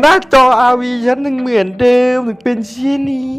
หน้าจอ RV ชั้นหนึ่งเหมือนเดิมถึงเป็นเช่นนี้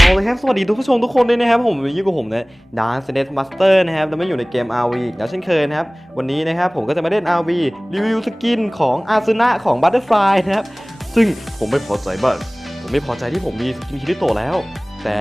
เอาเลยครับสวัสดีทุกผู้ชมทุกคนด้วยนะครับ ผมอยู่กับผมนะดานเซเนสมาสเตอร์นะครับแล้วมาอยู่ในเกม RV อีกแล้วเช่นเคยนะครับ วันนี้นะครับผมก็จะมาเล่น RV รีวิวสกินของอาซึนะของ Butterfly นะครับ ซึ่งผมไม่พอใจบ้างผมไม่พอใจที่ผมมีสกินคิริโตแล้ว แต่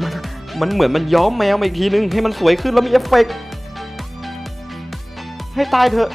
มันมันเหมือนมันย้อมแมวมาอีกทีนึงให้มันสวยขึ้นแล้วมีเอฟเฟกต์ให้ตายเถอะ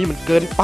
นี่มันเกินไป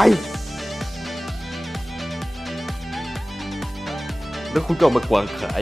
แล้วคุณก็มากวางขาย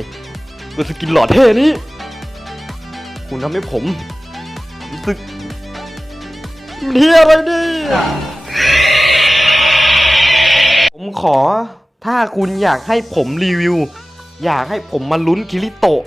บนสกินหลอดเท่นี้ คุณทำให้ผมรู้สึกมันเฮียอะไรเนี่ยผมขอถ้าคุณอยากให้ผมรีวิว อยากให้ผมมาลุ้นคิริโตะ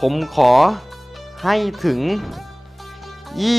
ผมขอให้ถึง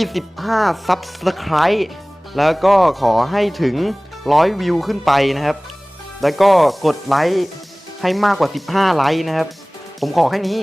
25 Subscribe แล้วก็ขอให้ถึง 100 วิวขึ้นไปนะครับ แล้วก็กดไลค์ให้มากกว่า 15 ไลค์นะครับ ผมขอแค่นี้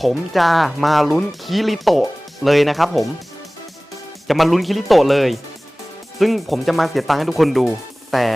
ผมจะมาลุ้นคิริโตะเลยนะครับผม จะมาลุ้นคิริโตะเลย ซึ่งผมจะมาเสียตังค์ให้ทุกคนดู แต่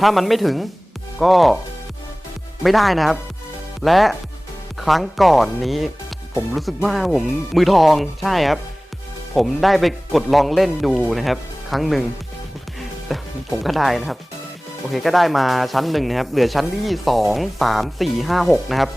ถ้ามันไม่ถึงก็ไม่ได้นะครับ และครั้งก่อนนี้ ผมรู้สึกว่าผมมือทองใช่ครับ ผมได้ไปกดลองเล่นดูนะครับ ครั้งหนึ่งแต่ผมก็ได้นะครับ โอเคก็ได้มาชั้นหนึ่งนะครับ เหลือชั้นที่สองสามสี่ห้าหกนะครับ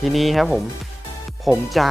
ทีนี้ครับผมผมจะ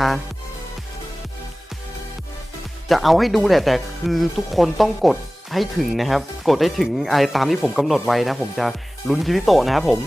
จะเอาให้ดูแหละแต่คือทุกคนต้องกดให้ถึงนะครับ กดให้ถึงอะไรตามที่ผมกำหนดไว้นะผมจะลุ้นคิริโตะนะครับผม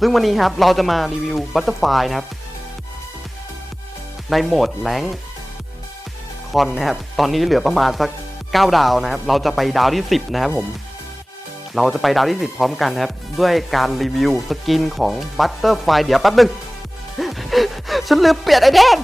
ซึ่งวันนี้ครับเราจะมารีวิวบัตเตอร์ไฟนะครับ ในโหมดแรงคอนนะครับ ตอนนี้เหลือประมาณสัก 9 ดาวนะครับ เราจะไปดาวที่ 10 นะครับผม เราจะไปดาวที่ 10 พร้อมกันนะครับ ด้วยการรีวิวสกินของบัตเตอร์ไฟเดี๋ยวแป๊บหนึง ฉันลืมเปลี่ยนไอเดน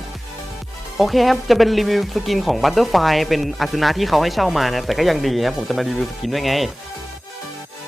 โอเคครับ จะเป็นรีวิวสกินของบัตเตอร์ไฟเป็นอาสนะที่เขาให้เช่ามานะแต่ก็ยังดีนะผมจะมารีวิวสกินด้วยไง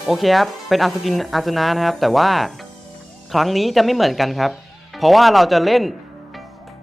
โอเคครับ เป็นอาสกินอาสนะนะครับ แต่ว่าครั้งนี้จะไม่เหมือนกันครับ เพราะว่าเราจะเล่น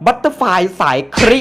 บัตเตอร์ไฟสายคริ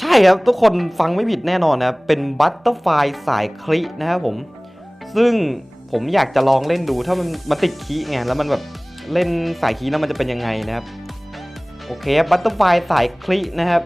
ใช่ครับ ทุกคนฟังไม่ผิดแน่นอนนะครับเป็นบัตเตอร์ไฟสายครินะครับผม ซึ่งผมอยากจะลองเล่นดูถ้ามันมันติดคีไงแล้วมันแบบเล่นสายคีแล้วมันจะเป็นยังไงนะครับ โอเคบัตเตอร์ไฟสายคลินะครับ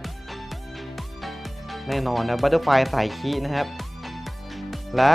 แน่นอนนะบัตเตอร์ไฟสายคีนะครับ และ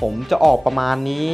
ผมจะออกประมาณนี้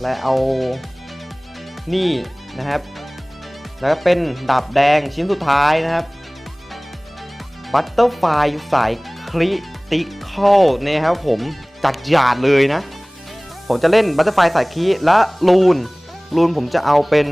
และเอานี่นะครับ แล้วก็เป็นดาบแดงชิ้นสุดท้ายนะครับ บัตเตอร์ไฟสายคริติคอลนะครับผมจัดหยาดเลยนะ ผมจะเล่นบัตเตอร์ไฟสายคีและลูนลูนผมจะเอาเป็น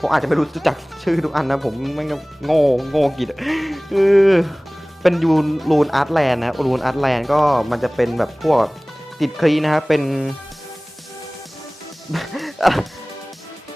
ผมอาจจะไม่รู้จักชื่อทุกอันนะ ผมไม่งโง่โง่กิดคือเป็นยูนรูนอาร์ตแลนด์นะครับรูนอาร์ตแลนด์ก็มันจะเป็นแบบพวกติดคลีนะครับเป็น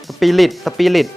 สปิริตสปิริต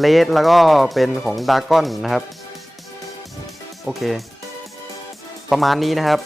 เลดแล้วก็เป็นของดากอนนะครับ โอเค ประมาณนี้นะครับ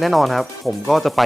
แน่นอนครับ ผมก็จะไป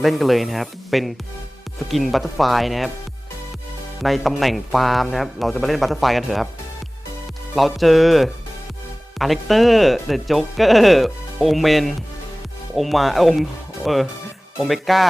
เล่นกันเลยนะครับ เป็นสกินบัตเตอร์ไฟนะครับ ในตำแหน่งฟาร์มนะครับ เราจะมาเล่นบัตเตอร์ไฟกันเถอะครับ เราเจออเล็กเตอร์เดอะโจ๊กเกอร์โอเมนโอมาโอมเออโอเมก้า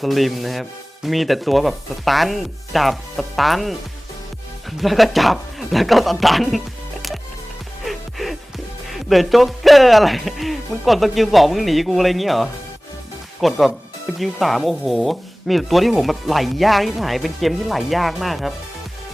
สลิมนะครับ มีแต่ตัวแบบสตันจับสตันแล้วก็จับแล้วก็สตัน เดอะโจ๊กเกอร์อะไร มึงกดสกิลสองมึงหนีกูอะไรเงี้ยเหรอ กดแบบสกิลสามโอ้โห มีตัวที่ผมแบบไหลยากที่หายเป็นเกมที่ไหลยากมากครับ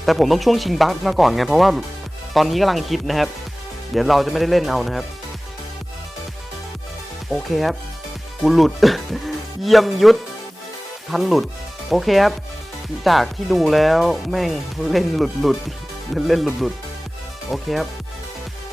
แต่ผมต้องช่วงชิงบัคมาก่อนไง เพราะว่าตอนนี้กำลังคิดนะครับ เดี๋ยวเราจะไม่ได้เล่นเอานะครับ โอเคครับ กูหลุด เยี่ยมยุทธทันหลุด โอเคครับ จากที่ดูแล้วแม่งเล่นหลุดหลุดเล่นเล่นหลุดหลุดโอเคครับ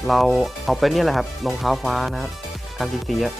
เราเอาไปเนี่ยแหละครับรองเท้าฟ้านะครับการซีซีอะ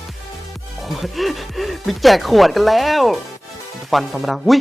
มีแจกขวดกันแล้ว ฟันธรรมดาหุ้ย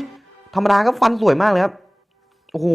ธรรมดาก็ฟันสวยมากเลยครับ โอ้โห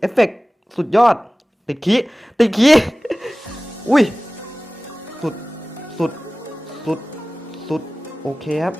เอฟเฟกต์สุดยอด ติดขี้ติดขี้อุ้ย สุด สุด สุด สุด โอเคครับ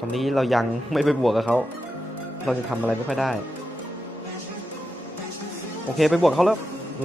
ตอนนี้เรายังไม่ไปบวกกับเขา เราจะทำอะไรไม่ค่อยได้ โอเคไปบวกเขาแล้ว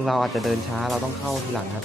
เราอาจจะเดินช้าเราต้องเข้าทีหลังครับ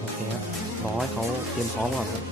โอเคครอให้เขาเตรียมพร้อมก่อนครับ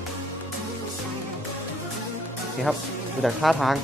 โอเคครับดูจากท่าทาง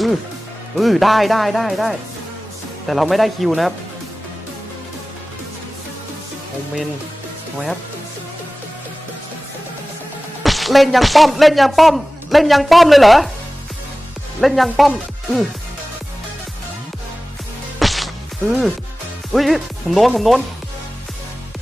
อืออือได้ได้ได้ได้แต่เราไม่ได้คิวนะครับโอเมนทำไมครับ เล่นยังป้อม เล่นยังป้อม เล่นยังป้อมเลยเหรอ เล่นยังป้อม อืออืออุ้ยผมโดน ผมโดน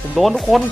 ผมโดนทุกคน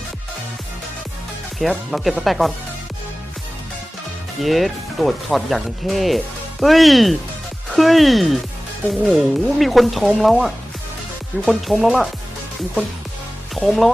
โอเคครับเราเก็บสแต็กก่อน เยสโดดช็อตอย่างเท่เฮ้ยเฮ้ยโอ้โห มีคนชมแล้วอะมีคนชมแล้วล่ะ มีคนชมแล้ว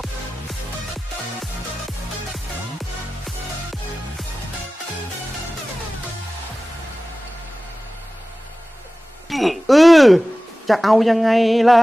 จะเอายังไงล่ะ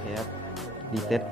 เครับรีเซ็ต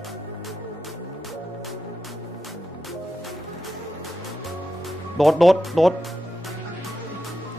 โดดโดดโดด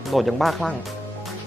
โดดอย่างบ้าคลั่ง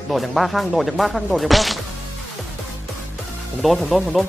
โดดอย่างบ้าคลั่ง โดดอย่างบ้าคลั่ง โดดอย่างบ้า ผมโดน ผมโดน ผมโดน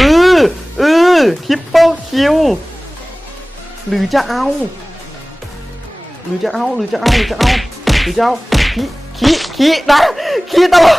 อืออือทิปเปิลคิว หรือจะเอา หรือจะเอาหรือจะเอาหรือจะเอาหรือจะเอาขี้ขี้ขี้นะขี้ตลอด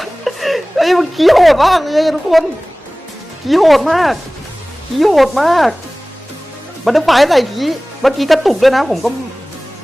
เฮ้ยมันขี้โหดมากเลยทุกคนขี้โหดมากขี้โหดมากบัตเตอร์ไฟใส่ขี้เมื่อกี้กระตุกด้วยนะ ผมก็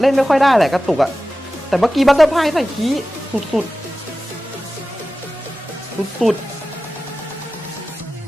เล่นไม่ค่อยได้แหละกระตุกอะแต่เมื่อกี้บัตเตอร์ไฟใส่ขี้สุดสุดสุดสุด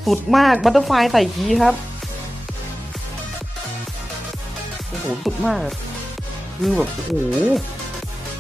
สุดมากบัตเตอร์ไฟใส่ขี้ครับ โอ้โหสุดมากครับคือแบบโอ้โห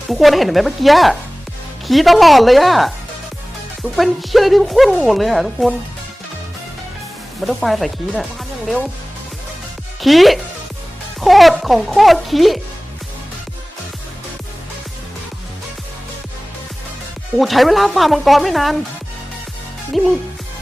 ทุกคนเห็นไหมเมื่อกี้อะขี้ตลอดเลยอะมันเป็นเชี่ยอะไรที่โคตรโหดเลยอะทุกคนบัตเตอร์ไฟใส่คีย์น่ะมาอย่างเร็วคีย์โคตรของโคตรคีย์โอ้ใช้เวลาฟาร์มมังกรไม่นาน นี่มึง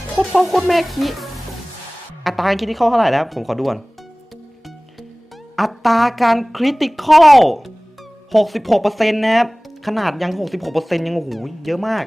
โคตรพ่อโคตรแม่คีย์อัตราการคริติคอลเท่าไหร่แล้วผมขอดูก่อน อัตราการคริติคอล66%นะครับ ขนาดยัง 66%ยังโอ้โหเยอะมาก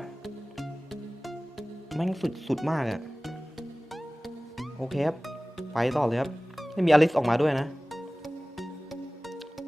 แม่งสุดสุดมากอะโอเคครับ ไปต่อเลยครับ ไม่มีอลิสออกมาด้วยนะ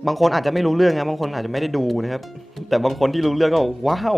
บางคนอาจจะไม่รู้เรื่องนะบางคนอาจจะไม่ได้ดูนะครับ แต่บางคนที่รู้เรื่องก็ว้าว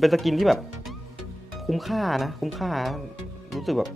เป็นสกินที่แบบ คุ้มค่านะ คุ้มค่า รู้สึกแบบ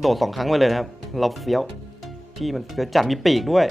โดดสองครั้งไปเลยนะครับ เราเฟี้ยว ที่มันเฟี้ยวจัดมีปีกด้วย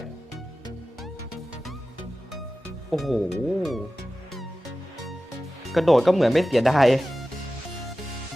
โอ้โห กระโดดก็เหมือนไม่เสียดาย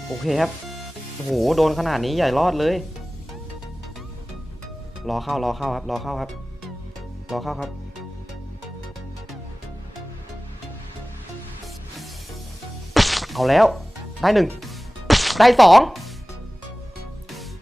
โอเคครับ โอ้โห โดนขนาดนี้ใหญ่รอดเลย รอเข้ารอเข้าครับ รอเข้าครับ รอเข้าครับ เอาแล้ว ได้หนึ่งได้สอง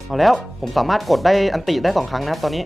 เอาแล้วผมสามารถกดได้อันติได้สองครั้งนะครับตอนนี้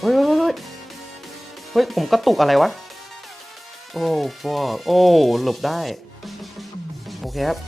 เฮ้ยเฮ้ยเฮ้ยเฮ้ย ผมกระตุกอะไรวะ โอ้ฟอโอ้หลบได้ โอเคครับ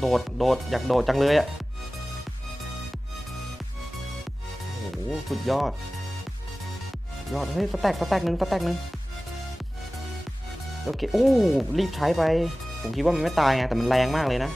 โดด โดด อยากโดดจังเลยอะโอ้โหสุดยอด ยอด เฮ้ย สแต็กสแต็กหนึ่งสแต็กหนึ่ง โอเคโอ้รีบใช้ไป ผมคิดว่ามันไม่ตายไงแต่มันแรงมากเลยนะ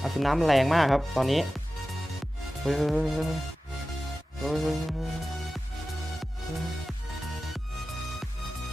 อาสุน้ำมันแรงมากครับ ตอนนี้เฮ้ย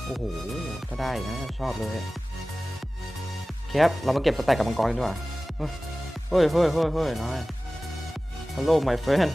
โอ้โหถ้าได้นะชอบเลยครับเรามาเก็บสแต็กกับมังกรกันดีกว่าเฮ้ยเฮ้ยเฮ้ยเฮ้ยนาย Hello my friend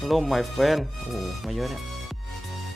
Hello my friend โอ้โหมาเยอะเนี่ย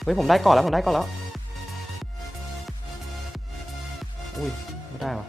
เฮ้ยผมได้ก่อนแล้วผมได้ก่อนแล้ว อุ้ย ไม่ได้ว่ะ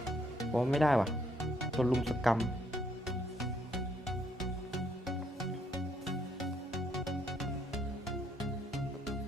ผมว่าไม่ได้ว่ะโดนลุมสกรรม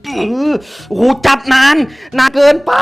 เอโอ้โหจับนานนานเกินไป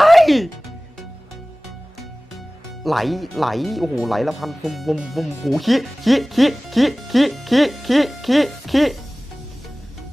ไหลไหลโอ้โหไหลละพันบุมบุมบุมหูขี้ขี้ขี้ขี้ขี้ขี้ขี้ขี้ขี้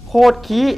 โคตรขี้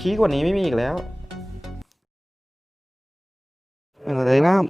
ขี้กว่านี้ไม่มีอีกแล้ว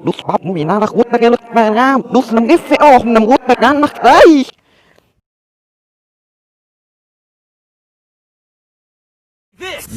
Dus wat moet je na de goed beginnen met mijn naam? Dus dan is ze ook een goed begaan met mij.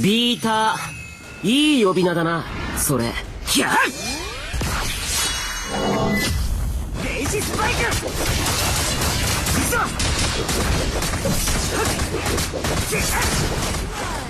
Beater, いい呼び名だな、それ。キャッデイジスパイクくそ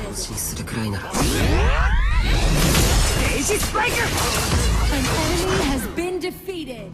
無視するくらいなら。デイジスパイク An enemy has been defeated.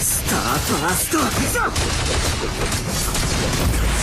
Stop! Stop! Stop!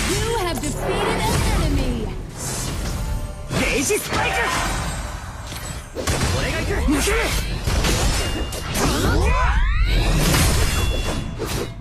You have defeated an enemy! Rage Spiker! Nuke it!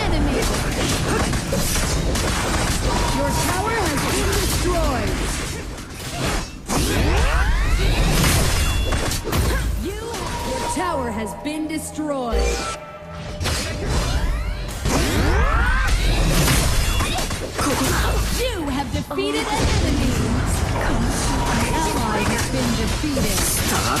ラー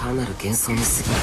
単なる幻想にすぎない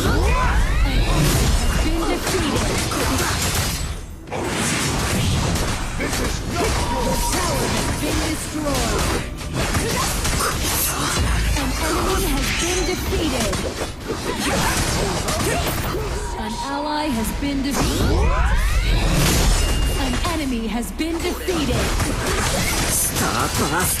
Enemy has been defeated. スターファース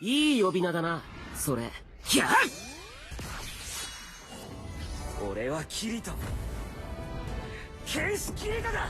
トいい呼び名だなそれ。キャッ俺はキリト。剣士キリトだ。